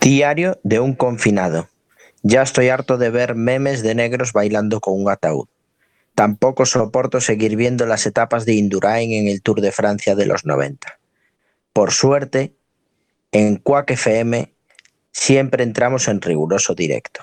Diario de un confinado. Ya estoy harto de ver memes de negros bailando con un ataúd. Tampoco soporto seguir viendo las etapas de Indurain en el Tour de Francia de los 90. Por suerte, en Quack FM siempre entramos en riguroso directo.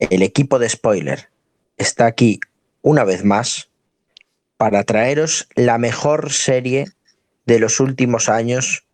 El equipo de Spoiler está aquí una vez más para traeros la mejor serie de los últimos años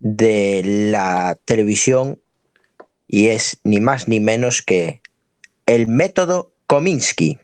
de la televisión y es ni más ni menos que el método Kominsky.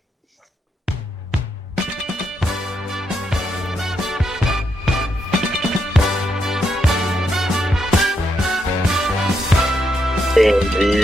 De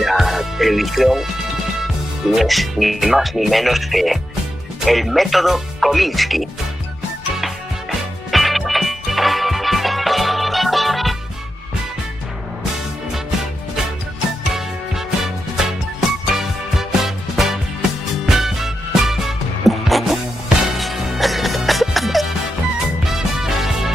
la televisión y es ni más ni menos que el método Kominsky.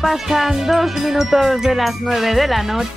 Cuando pasan dos minutos de las nueve de la noche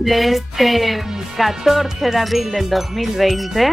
de este 14 de abril del 2020,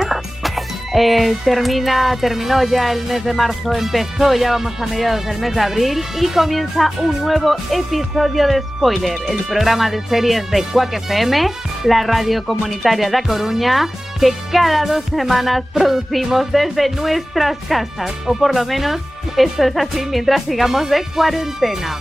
eh, termina, terminó ya el mes de marzo, empezó, ya vamos a mediados del mes de abril y comienza un nuevo episodio de Spoiler, el programa de series de Quack FM, la radio comunitaria de A Coruña, que cada dos semanas producimos desde nuestras casas, o por lo menos esto es así mientras sigamos de cuarentena.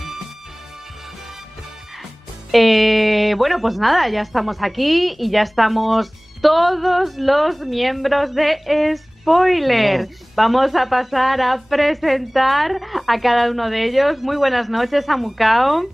Eh, bueno, pues nada, ya estamos aquí y ya estamos todos los miembros de Spoiler. Vamos a pasar a presentar a cada uno de ellos. Muy buenas noches, Amucao.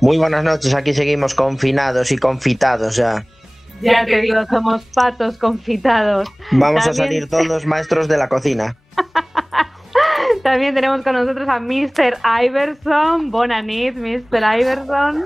Muy buenas noches, aquí seguimos confinados y confitados ya. Ya te digo, somos patos confitados. Vamos a salir todos maestros de la cocina. También tenemos con nosotros a Mr. Iverson. Bonanit, Mr. Iverson.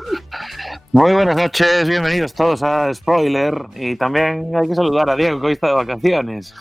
Muy buenas noches, bienvenidos todos a Spoiler. Y también hay que saludar a Diego, que hoy está de vacaciones.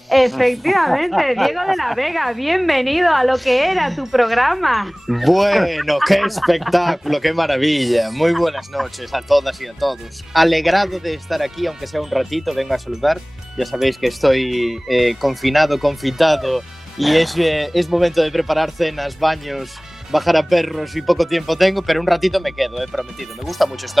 Efectivamente, Diego de la Vega, bienvenido a lo que era tu programa. Bueno, qué espectáculo, qué maravilla. Muy buenas noches a todas y a todos. Alegrado de estar aquí, aunque sea un ratito, vengo a saludar. Ya sabéis que estoy eh, confinado, confitado y es, eh, es momento de preparar cenas, baños, bajar a perros y poco tiempo tengo, pero un ratito me quedo, he prometido. Me gusta mucho este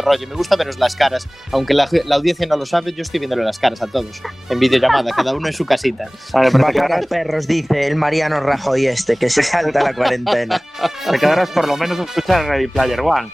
rollo, me gusta veros las caras. Aunque la, la audiencia no lo sabe, yo estoy viéndole las caras a todos en videollamada, cada uno en su casita. Vale, bajar a perros, dice el Mariano Rajoy este, que se salta la cuarentena. Te quedarás por lo menos a escuchar Ready Player One.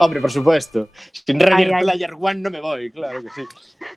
Hombre, por supuesto. Sin Ready Player One no me voy, claro que sí.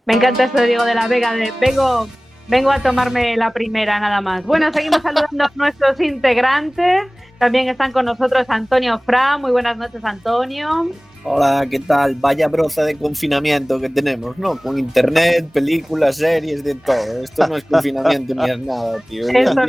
Me encanta esto de Diego de la Vega, de vengo, vengo a tomarme la primera nada más. Bueno, seguimos saludando a nuestros integrantes. También están con nosotros Antonio Fra. Muy buenas noches, Antonio. Hola, ¿qué tal? Vaya broza de confinamiento que tenemos, ¿no? Con internet, películas, series, de todo. Esto no es confinamiento ni es nada, tío. Eso no-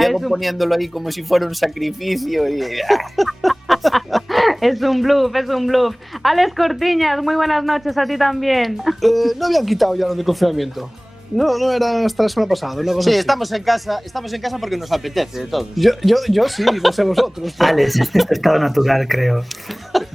es, un, poniéndolo ahí como si fuera un sacrificio y... es un bluff, es un bluff. Alex Cortiñas, muy buenas noches a ti también. Eh, no habían quitado ya lo de confinamiento. No, no era hasta la semana pasada, una cosa Sí, así. estamos en casa, estamos en casa porque nos apetece de todos. Yo, yo, yo sí, no sé vosotros. pero- Alex, este es tu estado natural, creo.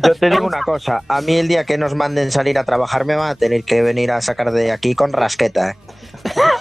Yo te digo una cosa, a mí el día que nos manden salir a trabajar me van a tener que venir a sacar de aquí con rasqueta. ¿eh?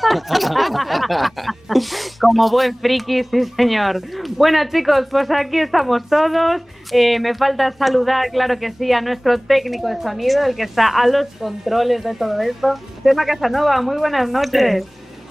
Como buen friki, sí señor. Bueno chicos, pues aquí estamos todos. Eh, me falta saludar, claro que sí, a nuestro técnico de sonido, el que está a los controles de todo esto. Tema Casanova, muy buenas noches.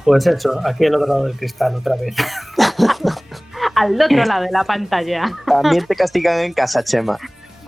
Pues eso, aquí al otro lado del cristal otra vez. Al otro lado de la pantalla. También te castigan en casa, Chema.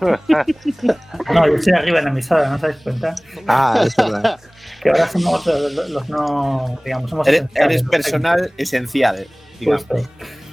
No, yo estoy arriba en la mesada, ¿no os dais cuenta? Ah, es verdad. Que ahora somos los, los no, digamos, somos Eres, personal esencial, digamos.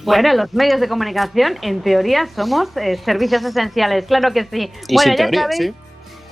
Bueno, los medios de comunicación, en teoría, somos eh, servicios esenciales, claro que sí. Y bueno, ya teoría, sabéis, sí.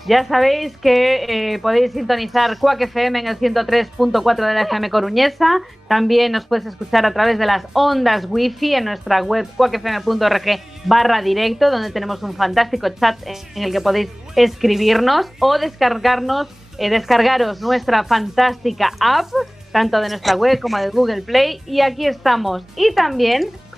Ya sabéis que eh, podéis sintonizar Quack FM en el 103.4 de la FM Coruñesa. También nos puedes escuchar a través de las ondas wifi en nuestra web quackfm.org barra directo, donde tenemos un fantástico chat en el que podéis escribirnos o descargarnos, eh, descargaros nuestra fantástica app, tanto de nuestra web como de Google Play. Y aquí estamos. Y también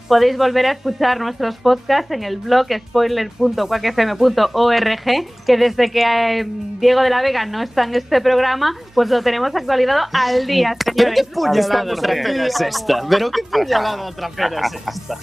podéis volver a escuchar nuestros podcasts en el blog spoiler.quackfm.org, que desde que eh, Diego de la Vega no está en este programa, pues lo tenemos actualizado al día, Pero qué señores. puñalada trapera es esta. Pero qué puñalada trapera es esta.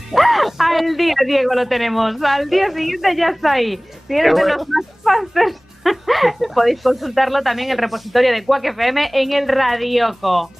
Al día, Diego, lo tenemos. Al día siguiente ya está ahí. Qué de los más fasters, podéis consultarlo también en el repositorio de Quack FM en el Radioco.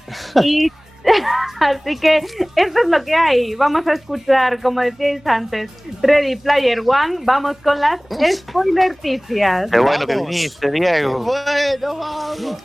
Y así que esto es lo que hay. Vamos a escuchar, como decíais antes, Ready Player One. Vamos con las spoilerticias. Qué bueno que viniste, Qué Diego. bueno, vamos.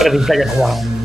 Ready Player One.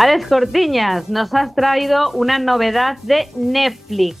Alex Cortiñas, nos has traído una novedad de Netflix.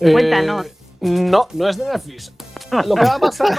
Eh, Cuéntanos. no, no es de Netflix. Lo que va a pasar.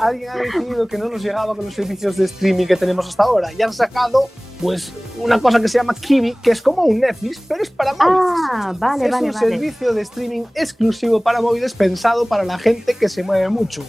Alguien ha decidido que no nos llegaba con los servicios de streaming que tenemos hasta ahora y han sacado pues una cosa que se llama Kiwi, que es como un Netflix, pero es para móviles. Ah, vale, es vale, un vale. servicio de streaming exclusivo para móviles pensado para la gente que se mueve mucho.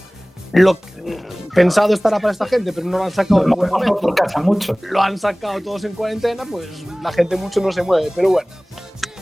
Lo pensado estará para esta gente, pero no lo han sacado en No pasamos momento por casa mucho. lo han sacado todos en cuarentena, pues la gente mucho no se mueve, pero bueno.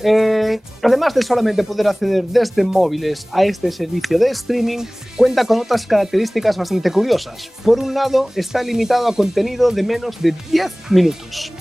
Eh, además de solamente poder acceder desde móviles a este servicio de streaming, cuenta con otras características bastante curiosas. Por un lado, está limitado a contenido de menos de 10 minutos.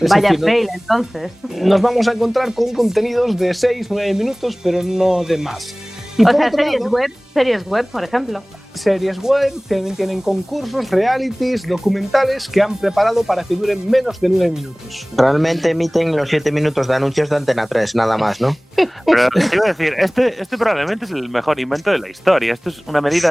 Es Vaya decir, no- fail, entonces. nos vamos a encontrar con contenidos de 6-9 minutos, pero no de más. Y O sea, series lado, web, series web, por ejemplo. series web, también tienen concursos, realities, documentales que han preparado para que duren menos de 9 minutos. Realmente emiten los 7 minutos de anuncios de Antena 3, nada más, ¿no? Pero te iba a decir, este, este probablemente es el mejor invento de la historia. Esto es una medida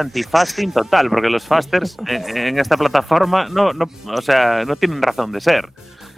anti-fasting total, porque los fasters en, en esta plataforma no, no, o sea, no tienen razón de ser.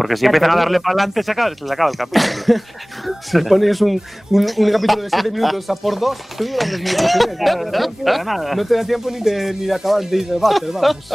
Porque si empiezan a darle para adelante, se acaba, se acaba el capítulo. Si pones un, un, un capítulo de 7 minutos a por 2, te dura 3 minutos. No te da tiempo, ni de, ni de acabar de ir del váter, vamos.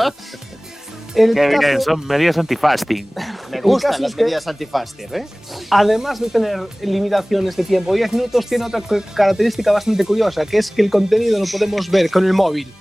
El Qué bien, son medidas anti-fasting. Me gustan las medidas antifaster, ¿eh? además de tener limitaciones de tiempo, 10 minutos tiene otra característica bastante curiosa, que es que el contenido lo podemos ver con el móvil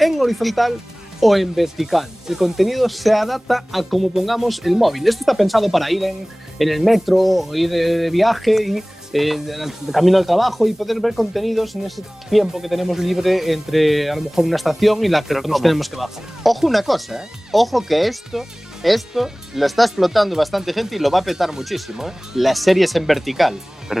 en horizontal o en vertical. El contenido se adapta a cómo pongamos el móvil. Esto está pensado para ir en, en el metro o ir de, de viaje y eh, de, de camino al trabajo y poder ver contenidos en ese tiempo que tenemos libre entre a lo mejor una estación y la que Pero nos tenemos que bajar. Ojo una cosa, ¿eh? Ojo que esto, esto lo está explotando bastante gente y lo va a petar muchísimo, ¿eh? Las series en vertical. Pero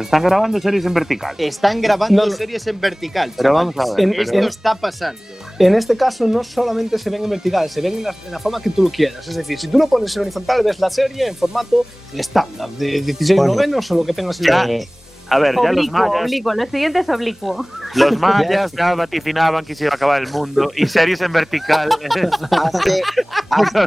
están grabando series en vertical. Están grabando No, no. series en vertical. Pero vamos a ver. En- Esto en- está pasando. En este caso no solamente se ven en vertical, se ven en la, en la forma que tú lo quieras. Es decir, si tú lo pones en horizontal, ves la serie en formato estándar, de 16 Bueno. novenos o lo que tengas en la... Eh, A ver, ya los mayas, oblicuo. Lo siguiente es oblicuo. los mayas ya vaticinaban que se iba a acabar el mundo y series en vertical es hace, una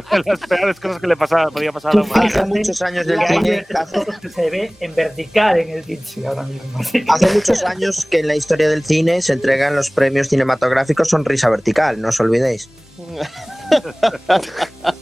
de las peores cosas que le pasaba, podía pasar a la hace humanidad. muchos años del cine, hace, se ve en vertical en el ahora mismo. hace muchos años que en la historia del cine se entregan los premios cinematográficos Sonrisa Vertical, no os olvidéis.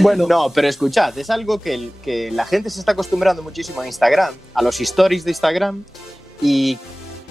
Bueno, No, pero escuchad, es algo que, el- que la gente se está acostumbrando muchísimo a Instagram, a los stories de Instagram, y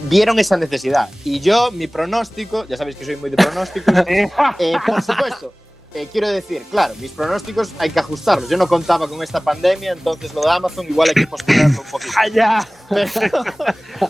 vieron esa necesidad. Y yo, mi pronóstico, ya sabéis que soy muy de pronósticos, eh, por supuesto, eh, quiero decir, claro, mis pronósticos hay que ajustarlos. Yo no contaba con esta pandemia, entonces lo de Amazon igual hay que posponerlo un poquito. ¡Allá!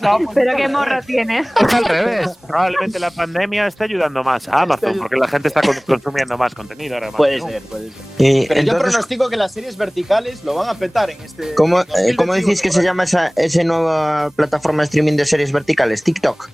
No, pues Pero qué morro tienes. Es al revés. Probablemente la pandemia esté ayudando más a Amazon, porque la gente está con- consumiendo más contenido ahora. más Puede ser, puede ser. Y Pero yo pronostico que las series verticales lo van a petar en este. ¿cómo, eh, 2021, ¿cómo decís que se llama esa, esa nueva plataforma de streaming de series verticales? TikTok.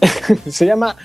se llama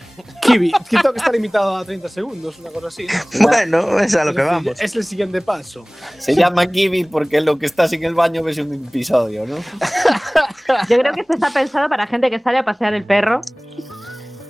Kiwi. TikTok está limitado a 30 segundos, una cosa así. Bueno, es a lo que vamos. Es el siguiente paso. Se llama Kiwi porque lo que estás en el baño ves un episodio, ¿no? Yo creo que esto está pensado para gente que sale a pasear el perro.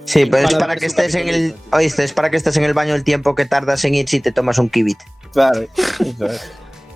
Sí, pues es Para que estés en el. Oíste, es para que estés en el baño el tiempo que tardas en ir si te tomas un kibit. Claro.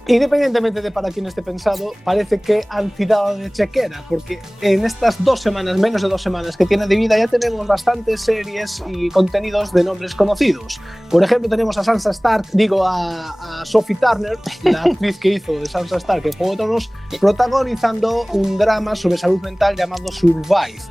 Independientemente de para quién esté pensado, parece que han tirado de chequera, porque en estas dos semanas, menos de dos semanas que tiene de vida, ya tenemos bastantes series y contenidos de nombres conocidos. Por ejemplo, tenemos a Sansa Stark, digo a, a Sophie Turner, la actriz que hizo de Sansa Stark en Juego de Tronos, protagonizando un drama sobre salud mental llamado Survive.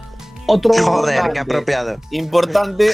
Otro Joder, qué apropiado. Importante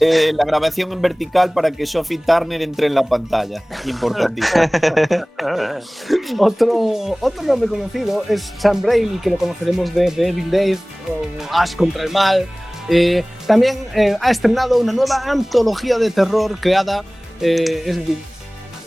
eh, la grabación en vertical para que Sophie Turner entre en la pantalla. Importantísimo. Otro, otro nombre conocido es Sam Raimi, que lo conoceremos de, de Evil Dead o Ash contra el Mal. Eh, también eh, ha estrenado una nueva antología de terror creada, eh, es decir,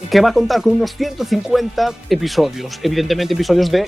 que va a contar con unos 150 episodios. Evidentemente episodios de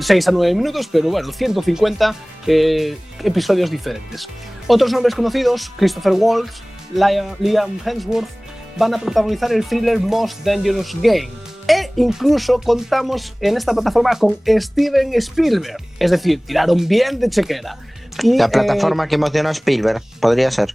6 a 9 minutos, pero bueno, 150 eh, episodios diferentes. Otros nombres conocidos, Christopher Waltz, Liam Hemsworth, van a protagonizar el thriller Most Dangerous Game. E incluso contamos en esta plataforma con Steven Spielberg. Es decir, tiraron bien de chequera. Y, La eh, plataforma que emocionó a Spielberg, podría ser.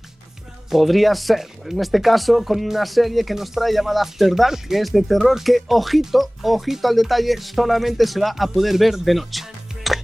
podría ser, en este caso, con una serie que nos trae llamada After Dark, que es de terror que, ojito, ojito al detalle, solamente se va a poder ver de noche.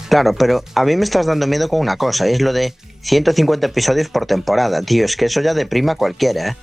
Claro, pero a mí me estás dando miedo con una cosa, es lo de 150 episodios por temporada, tío. Es que eso ya deprima a cualquiera, ¿eh?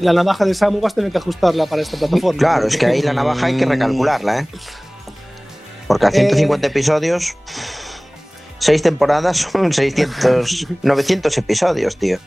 La navaja de Samu vas a tener que ajustarla para esta plataforma. Claro, es que ahí la navaja hay que recalcularla, ¿eh? Porque a 150 episodios, 6 temporadas son 600, 900 episodios, tío.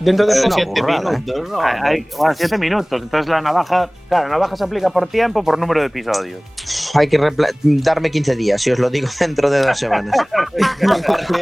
Dentro de Es poco, una Siete burrada, minutos, ¿no? Hay, hay- bueno, siete minutos. Entonces la navaja, claro, la navaja se aplica por tiempo, por número de episodios. Hay que darme 15 días, si os lo digo dentro de dos semanas. Aparte,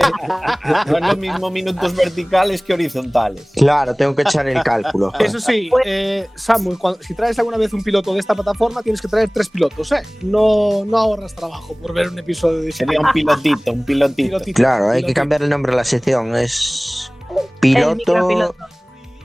no es lo mismo minutos verticales que horizontales. Claro, tengo que echar el cálculo. Eso sí, eh, Samu, cuando- si traes alguna vez un piloto de esta plataforma, tienes que traer tres pilotos, ¿eh? No, no ahorras trabajo por ver un episodio de Sería un pilotito, un pilotito. Pilotito, Claro, hay que cambiar el nombre de la sección. Es piloto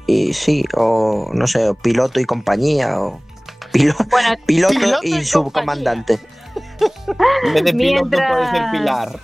y sí, o no sé, o piloto y compañía, o pilo- Bueno, piloto, Piloto y, y subcomandante. En vez de piloto Mientras- puede ser pilar.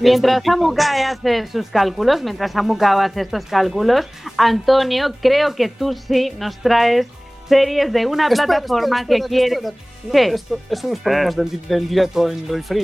Mientras. Samuka hace sus cálculos, mientras Samuka hace estos cálculos, Antonio, creo que tú sí nos traes series de una Espera, plataforma espera, espera, que quiere. No. Esto, eso son los problemas del, del directo en espera.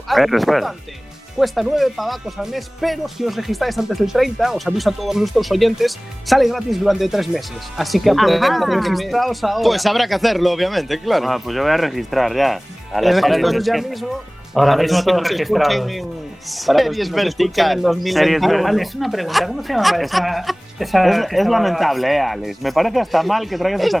importante. Cuesta 9 pavacos al mes, pero si os registráis antes del 30, os aviso a todos nuestros oyentes, sale gratis durante 3 meses. Así que Ajá. aprovechad, registraos ahora. Pues habrá que hacerlo, obviamente, claro. Ah, pues yo voy a registrar ya. A las ya mismo. Ahora Para mismo los que todo nos registrado. escuchen en- para los que Series verticales. en 2021. Series Alex, una pregunta. ¿Cómo se llamaba esa, esa Es, lamentable, eh, Alex. Me parece hasta mal que traigas esa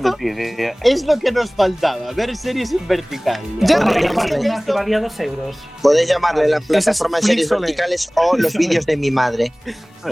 noticia. Es lo que nos faltaba, ver series en vertical. Ya, una que valía dos euros. Podéis llamarle la plataforma de series verticales o los vídeos de mi madre.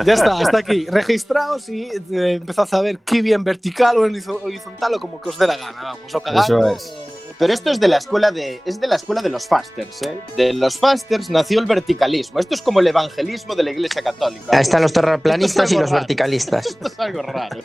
Ya está, hasta aquí. Registraos y eh, empezad a ver Kiwi en vertical o en horizo- horizontal o como que os dé la gana. Vamos, o cagando, Eso es. Pero esto es de la escuela de es de la escuela de los fasters, ¿eh? De los fasters nació el verticalismo. Esto es como el evangelismo de la Iglesia Católica. Ahí están los terraplanistas y los raro. verticalistas. Esto es algo raro.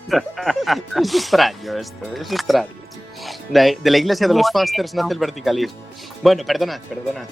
es extraño esto, es extraño. De, de la Iglesia de los fasters nace el verticalismo. Bueno, perdonad, perdonad.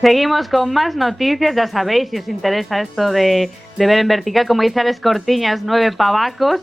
Seguimos con más noticias, ya sabéis, si os interesa esto de, de ver en vertical, como dice Alex Cortiñas, nueve pavacos.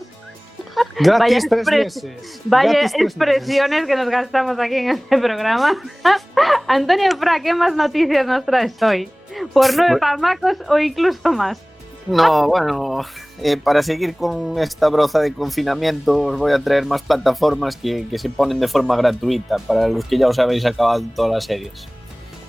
Vaya Gratis tres expres- meses. Vaya Gratis tres meses. expresiones que nos gastamos aquí en este programa. Antonio Fra, ¿qué más noticias nos traes hoy? ¿Por nueve pavacos o incluso más? No, bueno, eh, para seguir con esta broza de confinamiento os voy a traer más plataformas que, que se ponen de forma gratuita para los que ya os habéis acabado todas las series.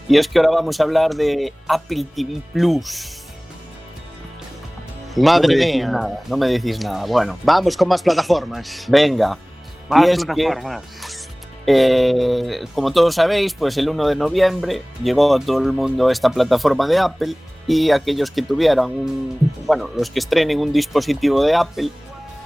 Y es que ahora vamos a hablar de Apple TV Plus. Madre no me decís mía. nada, no me decís nada. Bueno, Vamos con más plataformas. venga. Más Y es que- plataformas. Eh, como todos sabéis, pues el 1 de noviembre llegó a todo el mundo esta plataforma de Apple y aquellos que tuvieran un, bueno, los que estrenen un dispositivo de Apple,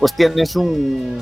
pues tienes un,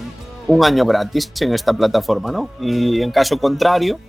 un año gratis en esta plataforma, ¿no? Y en caso contrario,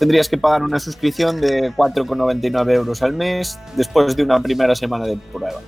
tendrías que pagar una suscripción de 4,99 euros al mes después de una primera semana de prueba.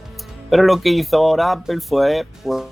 Pero lo que hizo ahora Apple fue,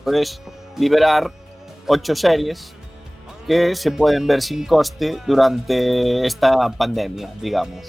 pues, liberar ocho series que se pueden ver sin coste durante esta pandemia, digamos.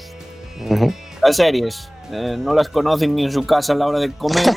Las series eh, no las conocen ni en su casa a la hora de comer.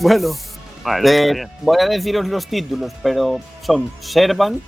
Bueno, Eh, voy a deciros los títulos, pero son Servant,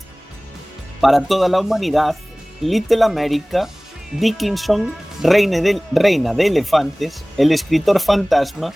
para toda la humanidad, Little America, Dickinson, Reina de, Reina de Elefantes, El escritor fantasma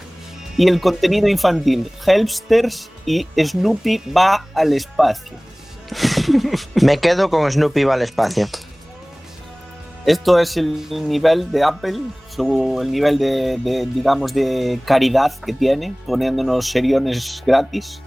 y el contenido infantil Helpsters y Snoopy va al espacio. Me quedo con Snoopy va al espacio. Esto es el nivel de Apple, su, el nivel de, de, digamos, de caridad que tiene, poniéndonos seriones gratis.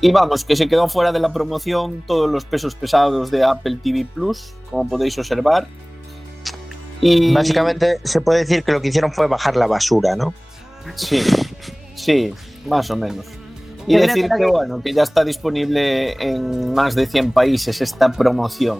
Y vamos, que se quedó fuera de la promoción todos los pesos pesados de Apple TV Plus, como podéis observar. Y Básicamente se puede decir que lo que hicieron fue bajar la basura, ¿no? Sí, sí, más o menos. Y decir que- que bueno, que ya está disponible en más de 100 países esta promoción.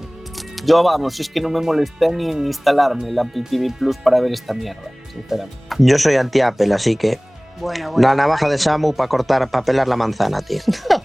Yo vamos, es que no me molesté ni en instalarme el Apple TV Plus para ver esta mierda, sinceramente. Yo soy anti-Apple, así que Bueno, bueno. la navaja de Samu para cortar, para pelar la manzana, tío.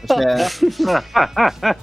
O sea,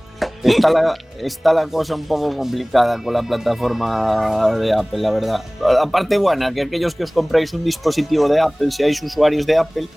está la, está la cosa un poco complicada con la plataforma de Apple, la verdad. La parte buena, que aquellos que os compráis un dispositivo de Apple, seáis usuarios de Apple,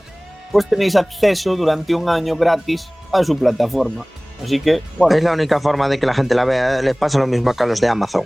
pues tenéis acceso durante un año gratis a su plataforma. Así que, bueno, Es la única forma de que la gente la vea. Les pasa lo mismo acá a los de Amazon.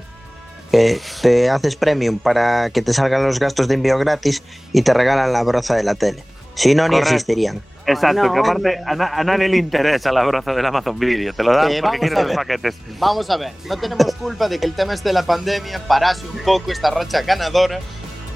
Que te haces premium para que te salgan los gastos de envío gratis y te regalan la broza de la tele. Si no, ni existirían. Exacto, No, que aparte hombre. a, na- a nadie le interesa la broza del Amazon Video. Te lo dan Eh, porque a los paquetes. Vamos a ver, no tenemos culpa de que el tema este de la pandemia parase un poco esta racha ganadora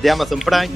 de Amazon Prime,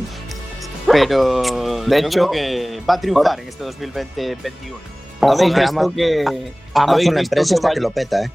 pero De yo hecho- creo que va a triunfar en este 2020-21. Ojo habéis que visto que, Amazon visto empresa que lo peta, ¿eh?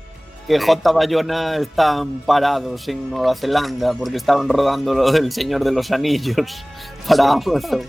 que J. Bayona están parados en Nueva Zelanda porque estaban rodando lo del Señor de los Anillos para Amazon.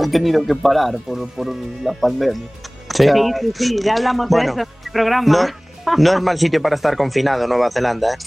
Han tenido que parar por, por la pandemia. Sí. Sí, sí, sí, ya hablamos Bueno, de eso en este programa. No, no es mal sitio para estar confinado, Nueva Zelanda, ¿eh?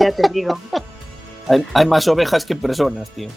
Ya te digo. Hay, hay más ovejas que personas, tío.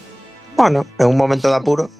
Bueno, en un momento de apuro.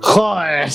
Joder.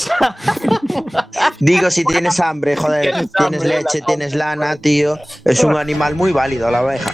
Digo, si tienes hambre, joder, Tienes tienes hambre, leche, la tienes lana, tío. Es un animal muy válido la oveja.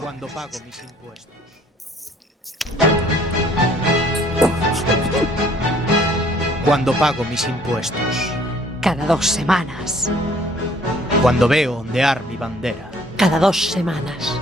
cuando pago mis impuestos. Cuando pago mis impuestos. Cada dos semanas. Cuando veo ondear mi bandera. Cada dos semanas.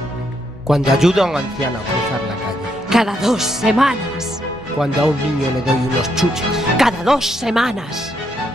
Cuando ayudo a un anciano a cruzar la calle. Cada dos semanas. Cuando a un niño le doy unos chuches. Cada dos semanas.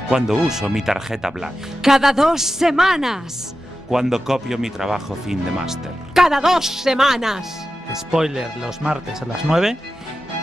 Cuando uso mi tarjeta Black. Cada dos semanas. Cuando copio mi trabajo fin de máster. Cada dos semanas. Spoiler, los martes a las 9.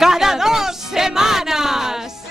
Cada dos semanas.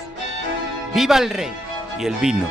¡Viva el rey! Y el vino.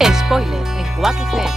Spoiler en Quack FM.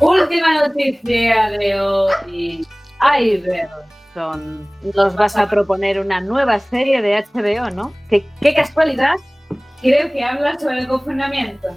Última noticia de hoy. Iverson. Nos vas a proponer una nueva serie de HBO, ¿no? ¿Qué, qué casualidad. Creo que habla sobre el confinamiento.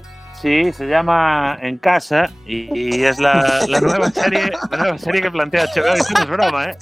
Sí, se llama En Casa y, y es la, la nueva serie, la nueva serie que plantea HBO. Esto no es broma, ¿eh?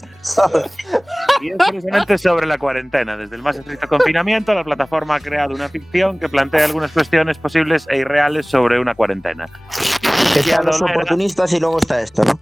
Y es precisamente sobre la cuarentena. Desde el más estricto confinamiento, la plataforma ha creado una ficción que plantea algunas cuestiones posibles e irreales sobre una cuarentena. Están los Dolera. oportunistas y luego está esto, ¿no?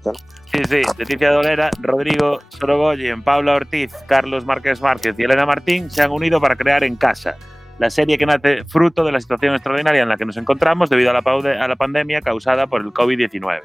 Sí, sí, Leticia Dolera, Rodrigo Sorogoyen, Paula Ortiz, Carlos Márquez Márquez y Elena Martín se han unido para crear En Casa, la serie que nace fruto de la situación extraordinaria en la que nos encontramos debido a la, pandemia causada por el COVID-19.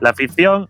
La ficción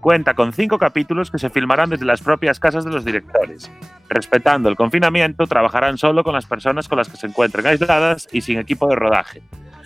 cuenta con cinco capítulos que se filmarán desde las propias casas de los directores. Respetando el confinamiento, trabajarán solo con las personas con las que se encuentren aisladas y sin equipo de rodaje.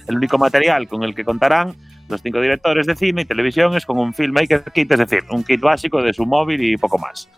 El único material con el que contarán los cinco directores de cine y televisión es con un filmmaker kit, es decir, un kit básico de su móvil y poco más.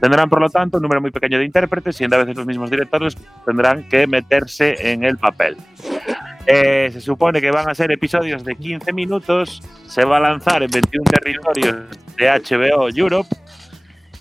Tendrán, por lo tanto, un número muy pequeño de intérpretes, siendo a veces los mismos directores tendrán que meterse en el papel. Eh, se supone que van a ser episodios de 15 minutos, se va a lanzar en 21 territorios de HBO Europe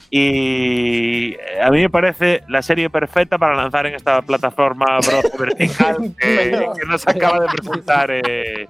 y eh, a mí me parece la serie perfecta para lanzar en esta plataforma vertical que, que nos acaba de presentar eh,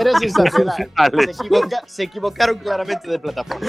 Era sensacional. Alex. Se, equivoca- se equivocaron claramente de plataforma.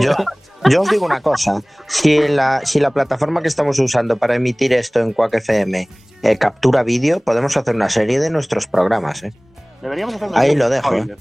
Yo, yo os digo una cosa, si la, si la plataforma que estamos usando para emitir esto en Quack FM eh, captura vídeo, podemos hacer una serie de nuestros programas. ¿eh? Deberíamos hacer una Ahí lo de dejo, ¿eh?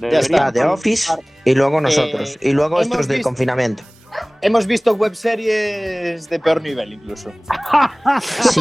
Ya está, The Office y luego nosotros, y luego estos del confinamiento. Hemos visto webseries de peor nivel incluso. Sí,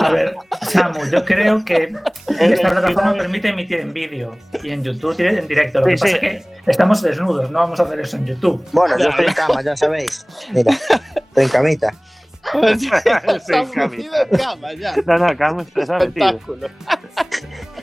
A ver, Samu, yo creo que esta plataforma permite emitir en vídeo y en YouTube en directo. Lo que Sí, pasa sí. es que estamos desnudos, no vamos a hacer eso en YouTube. bueno, yo estoy en cama, ya sabéis. Mira, estoy en camita. Cami. metidos en cama ya. No, no, está metido. Espectáculo.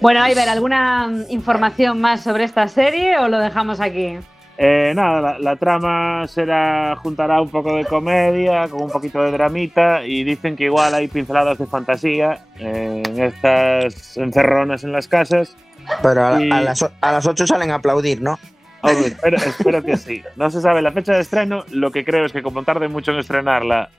Bueno, Iber, ¿alguna información más sobre esta serie o lo dejamos aquí? Eh, nada, la, la trama será juntará un poco de comedia con un poquito de dramita y dicen que igual hay pinceladas de fantasía eh, en estas encerronas en las casas. Pero a, Y- a las, a las 8 salen a aplaudir, ¿no? Espero, espero que sí. No se sabe la fecha de estreno. Lo que creo es que como tarde mucho en estrenarla,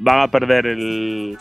van a perder el,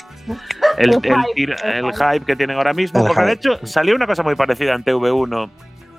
el, El el hype, tir- el el hype que tienen ahora mismo. El Porque de hecho salió una cosa muy parecida en TV1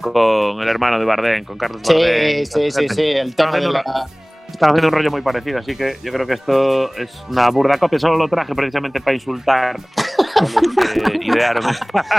con el hermano de Bardem, con Carlos Bardem. Sí, sí, sí, sí. El tema de la. Están haciendo un rollo muy parecido, así que yo creo que esto es una burda copia. Solo lo traje precisamente para insultar a los que idearon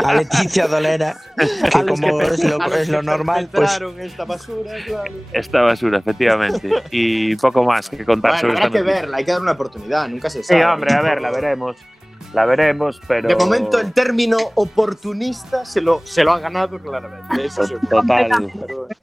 A Leticia Dolera, que como es lo, es lo normal, pues esta basura, claro. esta basura, efectivamente. Y poco más que contar Bueno, sobre habrá esta que noticia. verla, hay que dar una oportunidad, nunca se Sí, sabe. hombre, a ver, la veremos. La veremos, pero. De momento el término oportunista se lo, se lo ha ganado claramente. Eso sí. Total,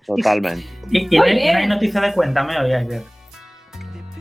totalmente. Y, y no, hay, no hay noticia de cuéntame hoy, ayer.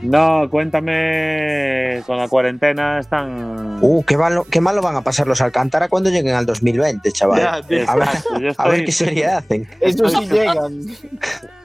No, cuéntame. Con la cuarentena están. Uh, qué malo, qué malo van a pasar los Alcántara cuando lleguen al 2020, chaval. Ya, a, ver, a qué serie hacen. Eso sí llegan.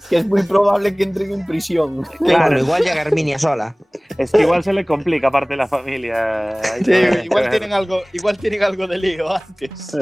que es muy probable que entren en prisión. Claro, igual llega Herminia sola. Es que igual se le complica, aparte de la familia. Sí, igual, tienen algo, igual tienen algo de lío antes.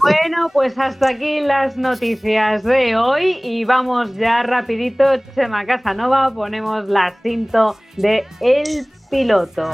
Bueno, pues hasta aquí las noticias de hoy y vamos ya rapidito, Chema Casanova, ponemos la cinto de El Piloto.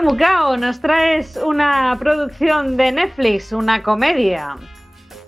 Samu Kao, nos traes una producción de Netflix, una comedia.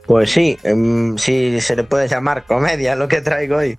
Pues sí, em, sí se le puede llamar comedia lo que traigo hoy.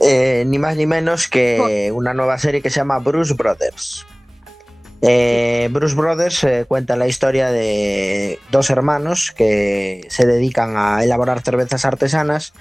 Eh, ni más ni menos que una nueva serie que se llama Bruce Brothers. Eh, Bruce Brothers eh, cuenta la historia de dos hermanos que se dedican a elaborar cervezas artesanas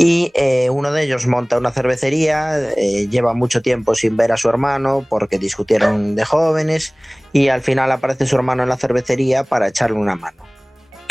y eh, uno de ellos monta una cervecería, eh, lleva mucho tiempo sin ver a su hermano porque discutieron de jóvenes y al final aparece su hermano en la cervecería para echarle una mano.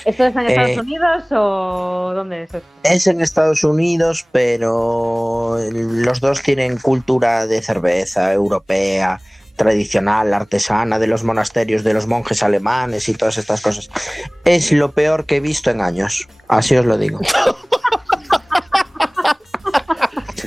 ¿Esto es en Eh, Estados Unidos o dónde es? Es en Estados Unidos, pero los dos tienen cultura de cerveza europea, tradicional, artesana, de los monasterios de los monjes alemanes y todas estas cosas. Es lo peor que he visto en años, así os lo digo.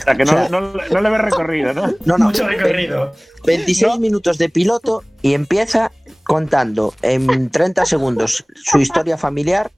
O sea, que no, no, no le ves recorrido, ¿no? No, no, Mucho recorrido. 26 minutos de piloto y empieza contando en 30 segundos su historia familiar.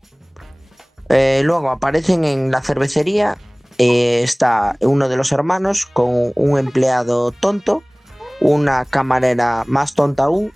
Eh, luego aparecen en la cervecería. eh, está uno de los hermanos con un empleado tonto, una camarera más tonta aún.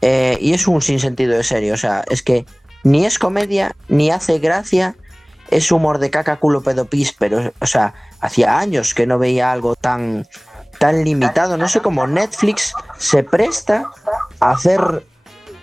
eh, y es un sinsentido de serio. O sea, es que ni es comedia, ni hace gracia. Es humor de caca culo pedo pis, pero, o sea, hacía años que no veía algo tan, tan limitado. No sé cómo Netflix se presta a hacer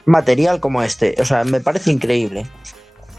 material como este. O sea, me parece increíble.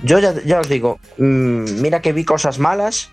Yo ya, os digo, mm, mira que vi cosas malas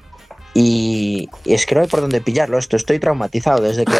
y, y es que no hay por dónde pillarlo. Esto estoy traumatizado desde que.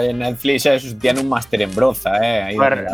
En Netflix eso tiene un máster en broza, ¿eh? Ahí ver,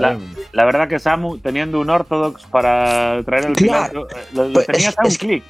la, verdad que Samu, teniendo un Orthodox para traer el Claro. piloto, eh, lo, lo Pues tenías es- a un es- clic.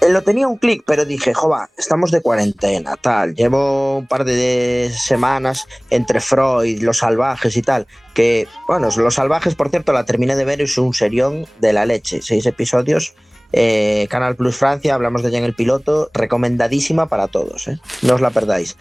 Eh, Lo tenía un clic, pero dije, jova, estamos de cuarentena, tal. Llevo un par de semanas entre Freud, Los Salvajes y tal. Que, bueno, Los Salvajes, por cierto, la terminé de ver, es un serión de la leche. Seis episodios. eh, Canal Plus Francia, hablamos de ella en el piloto, recomendadísima para todos, ¿eh? no os la perdáis.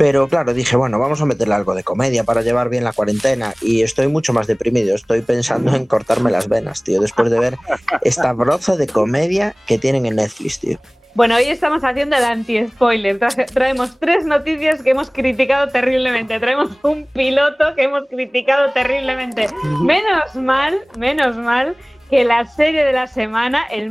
Pero claro, dije, bueno, vamos a meterle algo de comedia para llevar bien la cuarentena. Y estoy mucho más deprimido. Estoy pensando en cortarme las venas, tío, después de ver esta broza de comedia que tienen en Netflix, tío. Bueno, hoy estamos haciendo el anti-spoiler. Traemos tres noticias que hemos criticado terriblemente. Traemos un piloto que hemos criticado terriblemente. Menos mal, menos mal que la serie de la semana, El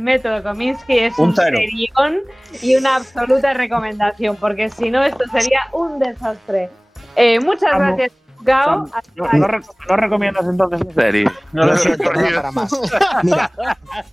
Método Kominsky, es Un un, serión y una absoluta recomendación, porque si no, esto sería un desastre. Eh, muchas gracias, Gao. ¿No, no no recomiendas entonces la serie? No no da para más. Mira,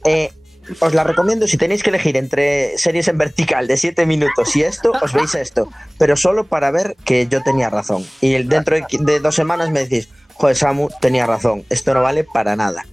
eh, os la recomiendo si tenéis que elegir entre series en vertical de 7 minutos y esto, os veis esto. Pero solo para ver que yo tenía razón. Y el- dentro de, de dos semanas me decís, joder, Samu tenía razón. Esto no vale para nada.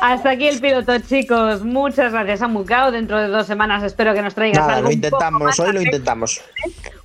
Hasta aquí el piloto, chicos. Muchas gracias a Mukao. Dentro de dos semanas espero que nos traigas Nada, algo lo intentamos, hoy lo intentamos.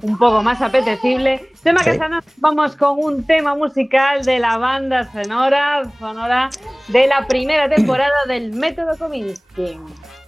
un poco más apetecible. Tema Sí. Casano, vamos con un tema musical de la banda sonora, sonora de la primera temporada del Método Kominsky.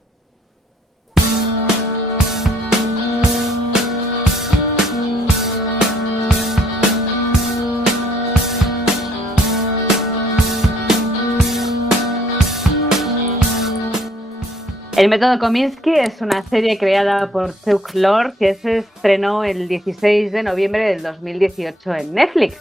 El método Kominsky es una serie creada por Chuck Lorre que se estrenó el 16 de noviembre del 2018 en Netflix.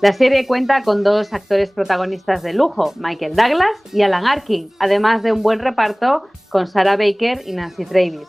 La serie cuenta con dos actores protagonistas de lujo, Michael Douglas y Alan Arkin, además de un buen reparto con Sarah Baker y Nancy Travis.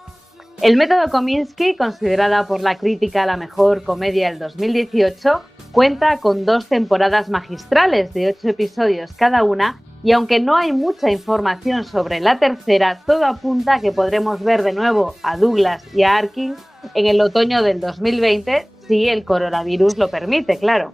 El método Kominsky, considerada por la crítica la mejor comedia del 2018, cuenta con dos temporadas magistrales de ocho episodios cada una y aunque no hay mucha información sobre la tercera, todo apunta a que podremos ver de nuevo a Douglas y a Arkin en el otoño del 2020, si el coronavirus lo permite, claro.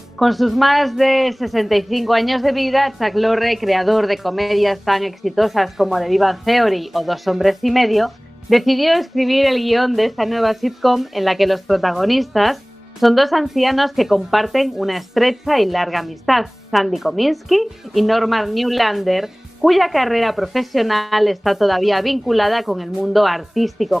Con sus más de 65 años de vida, Chuck Lorre, creador de comedias tan exitosas como The Bang Theory o Dos hombres y medio, decidió escribir el guion de esta nueva sitcom en la que los protagonistas son dos ancianos que comparten una estrecha y larga amistad, Sandy Kominsky y Norman Newlander, cuya carrera profesional está todavía vinculada con el mundo artístico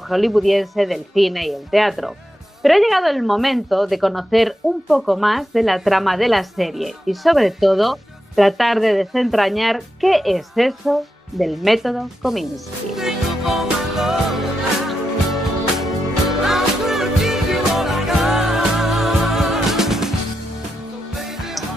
hollywoodiense del cine y el teatro. Pero ha llegado el momento de conocer un poco más de la trama de la serie y sobre todo tratar de desentrañar qué es eso del método Kominsky.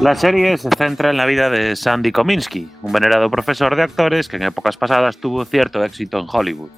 La serie se centra en la vida de Sandy Kominsky, un venerado profesor de actores que en épocas pasadas tuvo cierto éxito en Hollywood.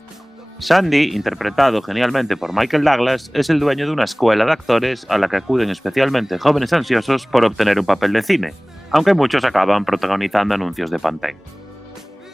Sandy, interpretado genialmente por Michael Douglas, es el dueño de una escuela de actores a la que acuden especialmente jóvenes ansiosos por obtener un papel de cine, aunque muchos acaban protagonizando anuncios de Pantene.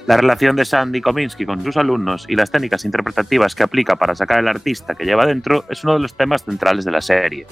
La relación de Sandy Kominsky con sus alumnos y las técnicas interpretativas que aplica para sacar al artista que lleva dentro es uno de los temas centrales de la serie,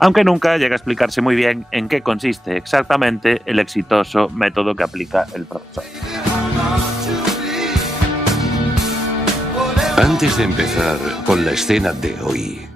aunque nunca llega a explicarse muy bien en qué consiste exactamente el exitoso método que aplica el profesor. Antes de empezar con la escena de hoy,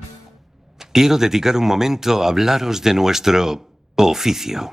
quiero dedicar un momento a hablaros de nuestro oficio,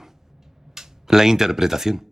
la interpretación.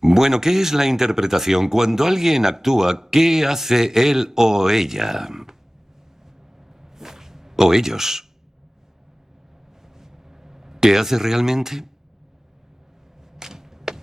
Bueno, ¿qué es la interpretación? Cuando alguien actúa, ¿qué hace él o ella? O ellos. ¿Qué hace realmente?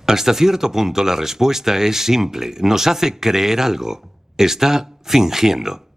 Hasta cierto punto la respuesta es simple. Nos hace creer algo. Está fingiendo.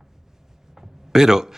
Pero,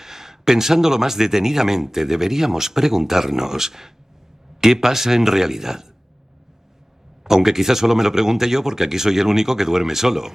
pensándolo más detenidamente, deberíamos preguntarnos, ¿qué pasa en realidad? Aunque quizás solo me lo pregunte yo porque aquí soy el único que duerme solo.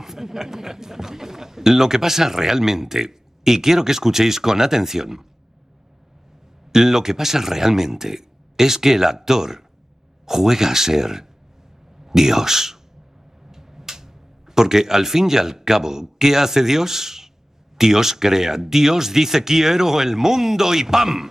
Lo que pasa realmente, y quiero que escuchéis con atención, lo que pasa realmente es que el actor juega a ser Dios. Porque al fin y al cabo, ¿qué hace Dios? Dios crea, Dios dice quiero el mundo y ¡pam!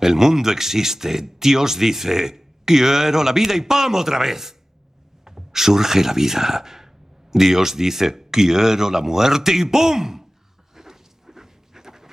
El mundo existe, Dios dice quiero la vida y ¡pam! otra vez. Surge la vida. Dios dice quiero la muerte y ¡pum!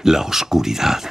La oscuridad.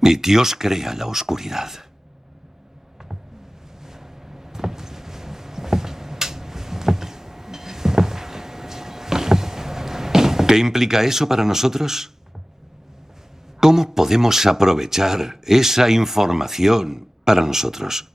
Y Dios crea la oscuridad. ¿Qué implica eso para nosotros? ¿Cómo podemos aprovechar esa información para nosotros?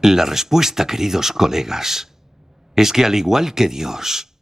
La respuesta, queridos colegas, es que al igual que Dios,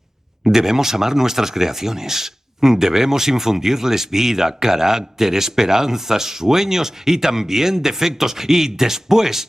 debemos amar nuestras creaciones. Debemos infundirles vida, carácter, esperanzas, sueños y también defectos. Y después...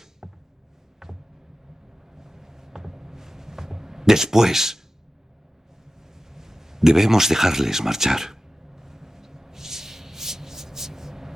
Después... Debemos dejarles marchar.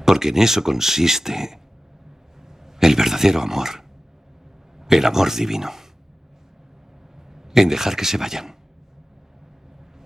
Porque en eso consiste el verdadero amor. El amor divino. En dejar que se vayan.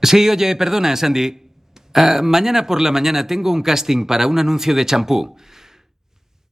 Sí, oye, perdona, Sandy. Ah, mañana por la mañana tengo un casting para un anuncio de champú.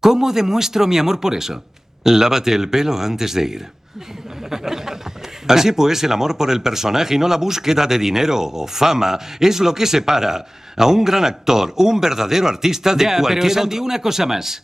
¿Cómo demuestro mi amor por eso? Lávate el pelo antes de ir. Así pues, el amor por el personaje y no la búsqueda de dinero o fama es lo que separa a un gran actor, un verdadero artista de ya, cualquier pero Sandy, otro. una cosa más.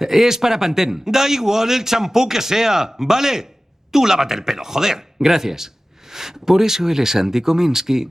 Es para Pantene. Da igual el champú que sea, ¿vale? Tú lávate el pelo, joder. Gracias. Por eso él es Andy Kominsky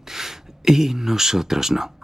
y nosotros no.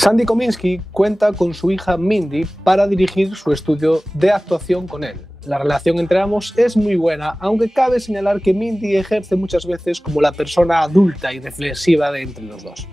Sandy Kominsky cuenta con su hija Mindy para dirigir su estudio de actuación con él. La relación entre ambos es muy buena, aunque cabe señalar que Mindy ejerce muchas veces como la persona adulta y reflexiva de entre los dos.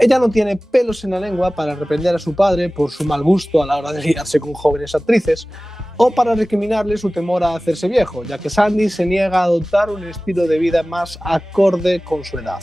Ella no tiene pelos en la lengua para reprender a su padre por su mal gusto a la hora de liarse con jóvenes actrices o para recriminarle su temor a hacerse viejo, ya que Sandy se niega a adoptar un estilo de vida más acorde con su edad.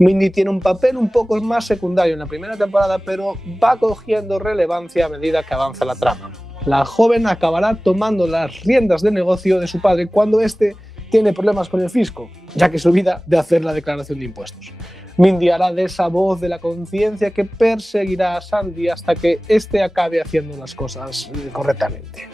Mindy tiene un papel un poco más secundario en la primera temporada, pero va cogiendo relevancia a medida que avanza la trama. La joven acabará tomando las riendas del negocio de su padre cuando éste tiene problemas con el fisco, ya que se olvida de hacer la declaración de impuestos. Mindy hará de esa voz de la conciencia que perseguirá a Sandy hasta que éste acabe haciendo las cosas correctamente.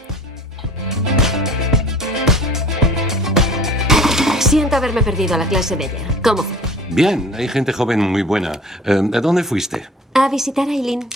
Siento haberme perdido a la clase de. ¿Cómo? Bien, hay gente joven muy buena. Eh, ¿A dónde fuiste? A visitar a Eileen.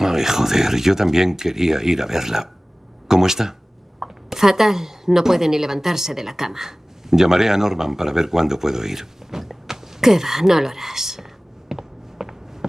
Ay, joder, yo también quería ir a verla. ¿Cómo está? Fatal. No puede ni levantarse de la cama. Llamaré a Norman para ver cuándo puedo ir. ¿Qué va? No lo harás.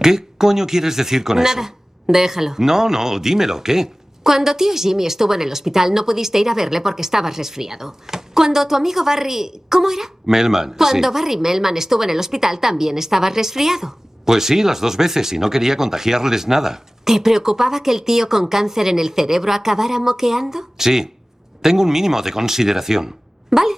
¿Qué coño quieres decir con eso? Nada. Déjalo. No, no, dímelo, ¿qué? Cuando tío Jimmy estuvo en el hospital no pudiste ir a verle porque estabas resfriado. Cuando tu amigo Barry... ¿Cómo era? Melman. Cuando sí. Barry Melman estuvo en el hospital también estabas resfriado. Pues sí, las dos veces y no quería contagiarles nada. ¿Te preocupaba que el tío con cáncer en el cerebro acabara moqueando? Sí, tengo un mínimo de consideración. Vale,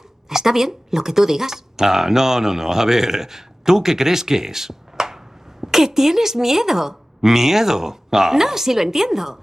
está bien, lo que tú digas. Ah, no, no, no. A ver, ¿tú qué crees que es? Que tienes miedo. ¿Miedo? Ah, No, sí lo entiendo.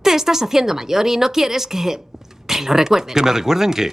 Te estás haciendo mayor y no quieres que te lo recuerden. ¿Que me recuerden qué?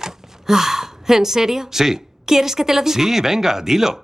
Ah, ¿En serio? Sí. ¿Quieres que te lo diga? Sí, venga, dilo.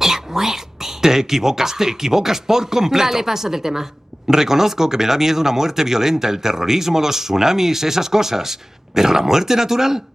La muerte. Te equivocas, te equivocas por completo. Vale, paso del tema. Reconozco que me da miedo una muerte violenta, el terrorismo, los tsunamis, esas cosas. ¿Pero la muerte natural?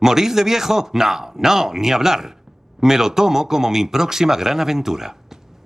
¿Morir de viejo? No, no, ni hablar. Me lo tomo como mi próxima gran aventura.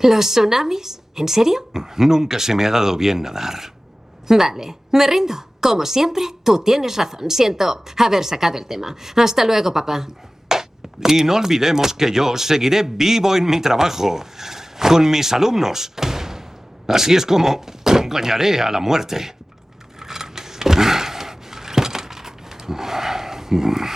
¿Los tsunamis? ¿En serio? Nunca se me ha dado bien nadar. Vale, me rindo. Como siempre, tú tienes razón. Siento haber sacado el tema. Hasta luego, papá. Y no olvidemos que yo seguiré vivo en mi trabajo, con mis alumnos. Así es como engañaré a la muerte.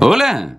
Hola.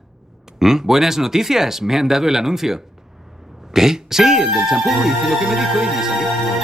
Buenas noticias. Me han dado el anuncio. ¿Qué? Sí, el del champú. Hice lo que me dijo y me salí.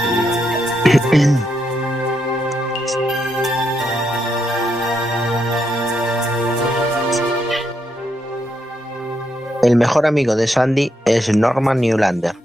El mejor amigo de Sandy es Norman Newlander.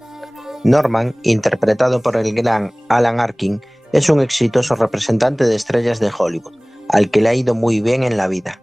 Norman, interpretado por el gran Alan Arkin, es un exitoso representante de estrellas de Hollywood, al que le ha ido muy bien en la vida.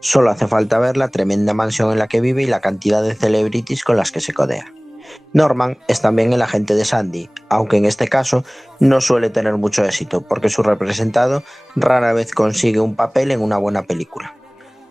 Solo hace falta ver la tremenda mansión en la que vive y la cantidad de celebrities con las que se codea. Norman es también el agente de Sandy, aunque en este caso no suele tener mucho éxito, porque su representado rara vez consigue un papel en una buena película.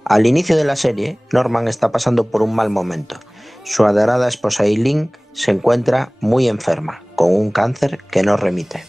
Al inicio de la serie, Norman está pasando por un mal momento. Su adorada esposa Eileen se encuentra muy enferma, con un cáncer que no remite.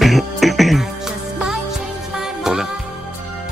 Hola.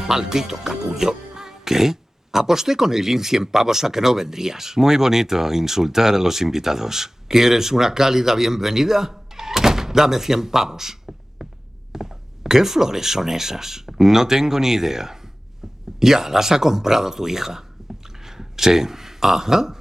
Maldito capullo. ¿Qué? Aposté con Eileen 100 pavos a que no vendrías. Muy bonito insultar a los invitados. ¿Quieres una cálida bienvenida? Dame 100 pavos. ¿Qué flores son esas? No tengo ni idea. Ya, las ha comprado tu hija. Sí. Ajá.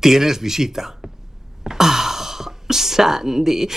Tienes visita. Sandy,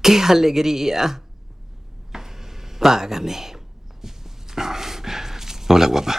qué alegría. Págame. Hola, guapa.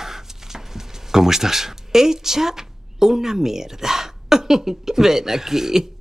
¿Cómo estás? Hecha una mierda. Ven aquí.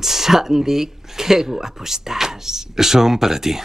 Sandy, qué guapo estás. Son para ti.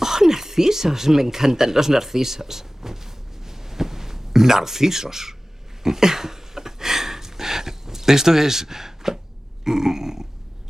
Oh, narcisos. Me encantan los narcisos. Narcisos. Esto es mm,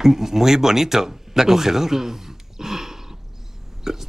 muy bonito, acogedor.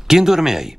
¿Quién duerme ahí?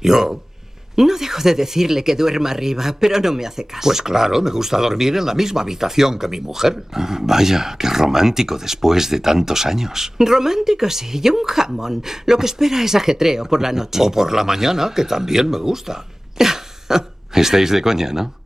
Yo. No dejo de decirle que duerma arriba, pero no me hace caso. Pues claro, me gusta dormir en la misma habitación que mi mujer. Vaya, qué romántico después de tantos años. Romántico sí, y un jamón. Lo que espera es ajetreo por la noche. O por la mañana, que también me gusta. Estáis de coña, ¿no?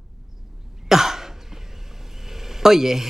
Oye,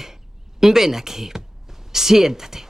ven aquí. Siéntate.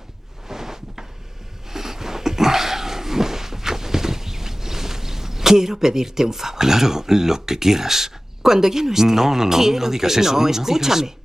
Quiero pedirte un favor. Claro, lo que quieras. Cuando ya no esté, No, no, no, no digas que- eso, No, no digas- escúchame.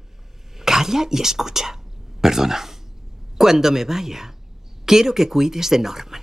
Calla y escucha. Perdona. Cuando me vaya, quiero que cuides de Norman.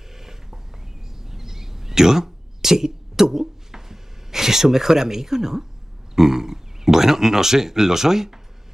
¿Yo? Sí, tú. Eres su mejor amigo, ¿no? Mm, Bueno, no sé, ¿lo soy?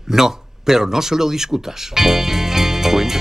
No, pero no se lo discutas. Cuenta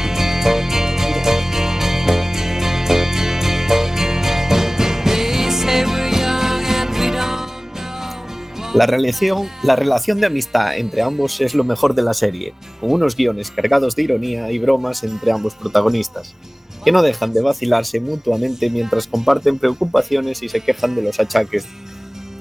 La relación, la relación de amistad entre ambos es lo mejor de la serie, con unos guiones cargados de ironía y bromas entre ambos protagonistas, que no dejan de vacilarse mutuamente mientras comparten preocupaciones y se quejan de los achaques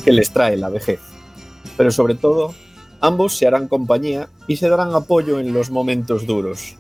que les trae la vejez. Pero sobre todo, ambos se harán compañía y se darán apoyo en los momentos duros.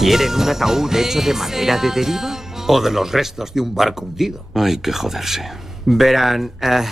¿Quieren un ataúd hecho de madera de deriva? O de los restos de un barco hundido. Hay que joderse. Verán, eh,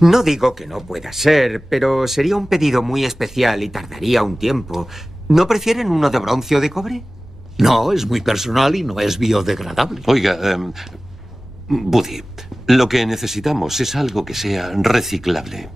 no digo que no pueda ser, pero sería un pedido muy especial y tardaría un tiempo. ¿No prefieren uno de bronce o de cobre? No, es muy personal y no es biodegradable. Oiga, em, Buddy, lo que necesitamos es algo que sea reciclable.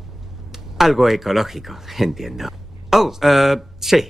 Algo ecológico, entiendo. Oh, eh, sí.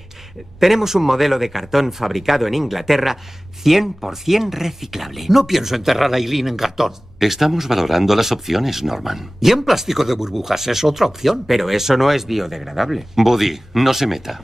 Tenemos un modelo de cartón fabricado en Inglaterra 100% reciclable. No pienso enterrar a Eileen en cartón. Estamos valorando las opciones, Norman. Y en plástico de burbujas es otra opción. Pero eso no es biodegradable. Buddy, no se meta.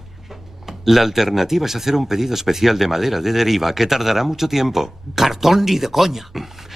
La alternativa es hacer un pedido especial de madera de deriva que tardará mucho tiempo. Cartón ni de coña.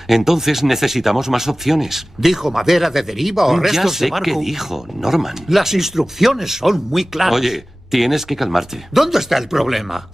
Entonces necesitamos más opciones. Dijo madera de deriva o ya restos sé de barco. qué dijo, Norman. Las instrucciones son muy claras. Oye, tienes que calmarte. ¿Dónde está el problema?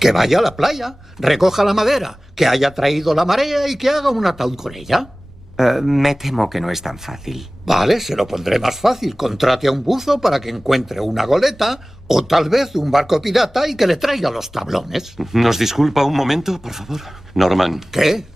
Que vaya a la playa, recoja la madera, que haya traído la marea y que haga un ataúd con ella. Eh, me temo que no es tan fácil. Vale, se lo pondré más fácil. Contrate a un buzo para que encuentre una goleta o tal vez un barco pirata y que le traiga los tablones. ¿Nos disculpa un momento, por favor? Norman. ¿Qué?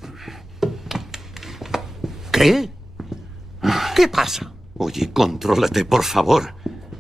¿Qué? ¿Qué pasa? Oye, contrólate, por favor.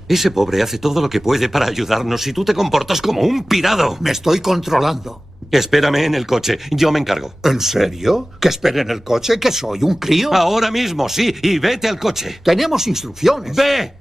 Ese pobre hace todo lo que puede para ayudarnos y tú te comportas como un pirado. Me estoy controlando. Espérame en el coche, yo me encargo. ¿En serio? ¿Que espere en el coche? ¿Que soy un crío? Ahora mismo, sí, y vete al coche. Tenemos instrucciones. ¡Ve!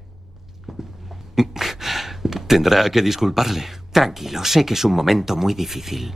Tendrá que disculparle. Tranquilo, sé que es un momento muy difícil.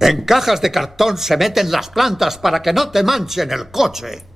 En cajas de cartón se meten las plantas para que no te manchen el coche.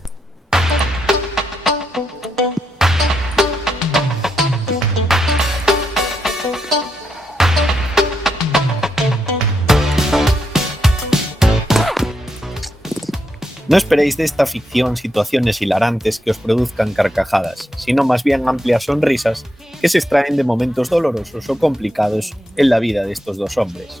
No esperéis de esta ficción situaciones hilarantes que os produzcan carcajadas, sino más bien amplias sonrisas que se extraen de momentos dolorosos o complicados en la vida de estos dos hombres.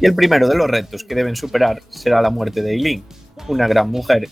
Y el primero de los retos que deben superar será la muerte de Eileen, una gran mujer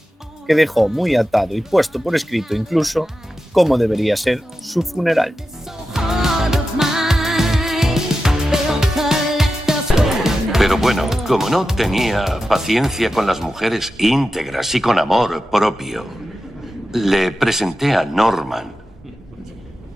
que dejó muy atado y puesto por escrito incluso cómo debería ser su funeral. Pero bueno, como no tenía paciencia con las mujeres íntegras y con amor propio, le presenté a Norman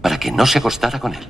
para que no se acostara con él.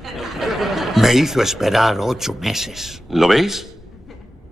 Me hizo esperar ocho meses. ¿Lo veis?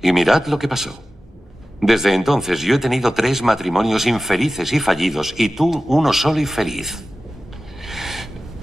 Y mirad lo que pasó. Desde entonces yo he tenido tres matrimonios infelices y fallidos y tú uno solo y feliz.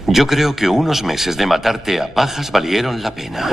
Yo creo que unos meses de matarte a pajas valieron la pena.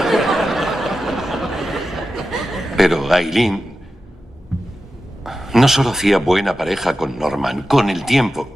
Pero Aileen no solo hacía buena pareja con Norman, con el tiempo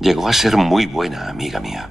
llegó a ser muy buena amiga mía.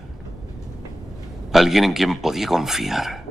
Alguien en quien podía confiar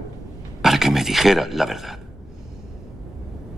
para que me dijera la verdad.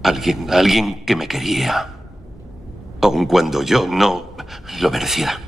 Alguien, alguien que me quería, aun cuando yo no lo mereciera.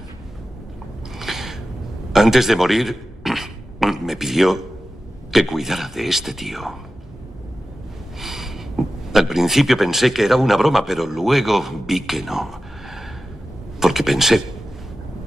Antes de morir, me pidió que cuidara de este tío. Al principio pensé que era una broma, pero luego vi que no. Porque pensé,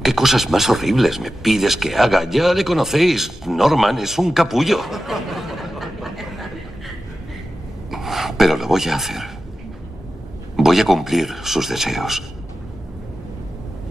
¿qué cosas más horribles me pides que haga? Ya le conocéis, Norman es un capullo. Pero lo voy a hacer. Voy a cumplir sus deseos.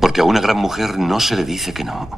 Porque a una gran mujer no se le dice que no.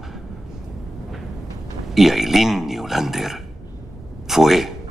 Y Aileen Newlander fue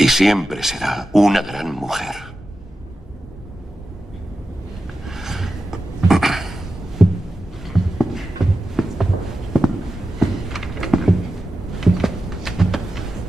y siempre será una gran mujer.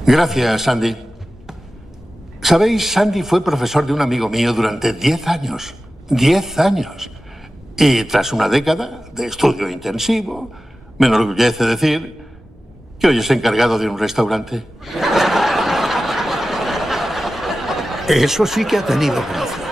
Gracias, Sandy. Sabéis, Sandy fue profesor de un amigo mío durante 10 años. 10 años. Y tras una década de estudio intensivo, me enorgullece decir que hoy es encargado de un restaurante. Eso sí que ha tenido gracia.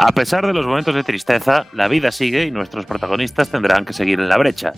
A pesar de los momentos de tristeza, la vida sigue y nuestros protagonistas tendrán que seguir en la brecha,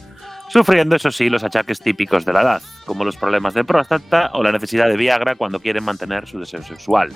sufriendo eso sí los achaques típicos de la edad, como los problemas de próstata o la necesidad de Viagra cuando quieren mantener su deseo sexual.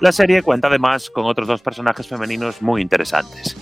La serie cuenta además con otros dos personajes femeninos muy interesantes.